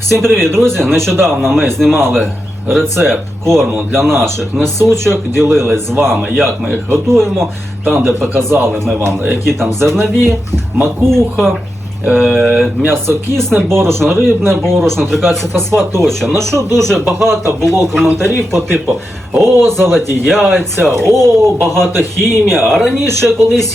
Всім привіт, друзі! Нещодавно ми знімали рецепт корму для наших несучок, ділились з вами, як ми їх готуємо. Там, де показали ми вам, які там зернові, макуха, е, м'ясо кисне, борошно, рибне, борошно, трикальций фосфат тощо. На що дуже багато було коментарів по типу О, золоті яйця, о, багато хімії. А раніше колись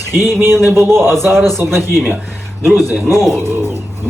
хімії не було, а зараз одна хімія. Друзі, ну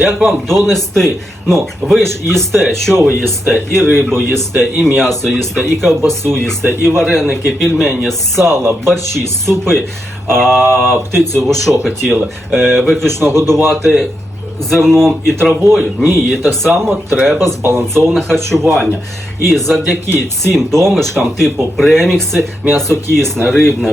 як вам донести? Ну, ви ж їсте, що ви їсте? І рибу їсте, і м'ясо їсте, і ковбасу їсте, і вареники, пельмені, сало, борщі, супи. А птицю ви що хотіли? Е, виключно годувати зерном і травою? Ні, так само треба збалансоване харчування. І завдяки цим домишкам, типу премікси, м'ясокисне, рибне,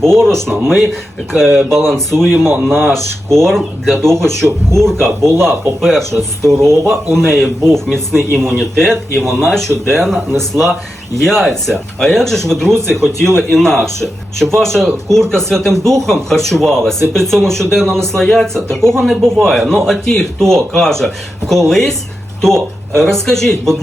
борошно, ми е, балансуємо наш корм для того, щоб курка була, по-перше, здорова, у неї був міцний імунітет, і вона щоденно несла яйця. А як же ж ви, друзі, хотіли інакше? Щоб ваша курка святим духом харчувалася і при цьому щоденно несла яйця? Такого не буває. Ну а ті, хто каже колись, то розкажіть, будь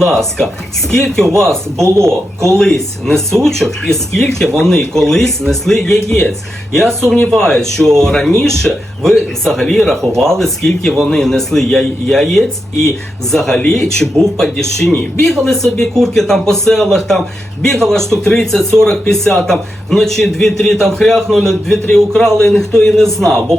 ласка, скільки у вас було колись несучок і скільки вони колись несли яєць? Я сумніваюся, що раніше ви взагалі рахували, скільки вони несли яєць, і взагалі чи був падіж чи. Бігали собі курки там по селах, там бігала штук 30, 40, 50, там вночі 2-3 там хряхнули, 2-3 украли, і ніхто і не знав, бо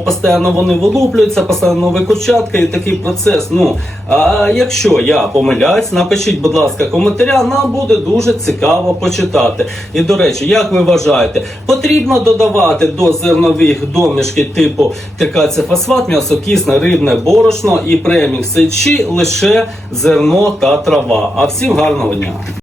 постійно вони вилуплюються, постійно нові курчатка і такий процес. Ну а якщо я помиляюсь, напишіть, будь ласка, коментаря, нам буде дуже цікаво почитати. І до речі, як ви вважаєте, потрібно додавати до зернових домішки типу трикальцифосфат, м'ясо кисне, рибне борошно і премікси, чи лише зерно та трава. А всім гарного дня!